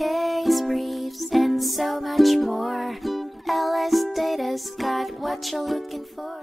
case briefs, and so much more. LS Data's got what you're looking for.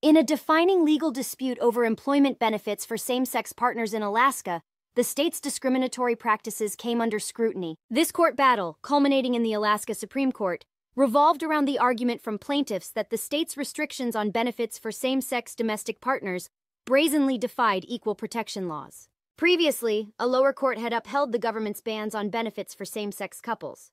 In a defining legal dispute over employment benefits for same sex partners in Alaska, the state's discriminatory practices came under scrutiny. This court battle, culminating in the Alaska Supreme Court, revolved around the argument from plaintiffs that the state's restrictions on benefits for same sex domestic partners brazenly defied equal protection laws. Previously, a lower court had upheld the government's bans on benefits for same sex couples.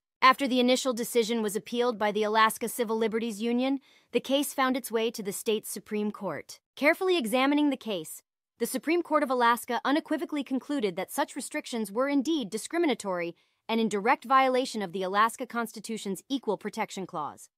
After the initial decision was appealed by the Alaska Civil Liberties Union, the case found its way to the state's Supreme Court. Carefully examining the case, the Supreme Court of Alaska unequivocally concluded that such restrictions were indeed discriminatory and in direct violation of the Alaska Constitution's Equal Protection Clause.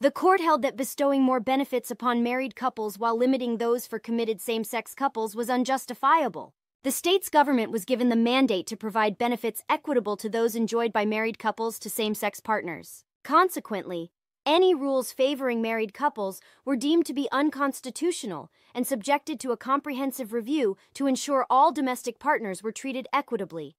The court held that bestowing more benefits upon married couples while limiting those for committed same sex couples was unjustifiable. The state's government was given the mandate to provide benefits equitable to those enjoyed by married couples to same sex partners. Consequently, any rules favoring married couples were deemed to be unconstitutional and subjected to a comprehensive review to ensure all domestic partners were treated equitably.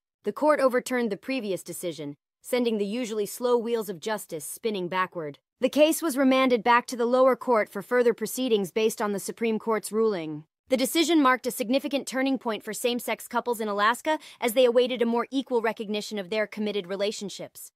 The court overturned the previous decision, sending the usually slow wheels of justice spinning backward. The case was remanded back to the lower court for further proceedings based on the Supreme Court's ruling. The decision marked a significant turning point for same sex couples in Alaska as they awaited a more equal recognition of their committed relationships.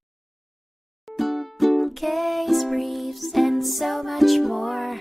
Case briefs, and so much more.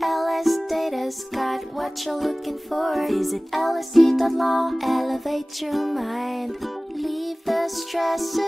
LS Data's got what you're looking for. Visit lsd.law, elevate your mind. Leave the stress of class.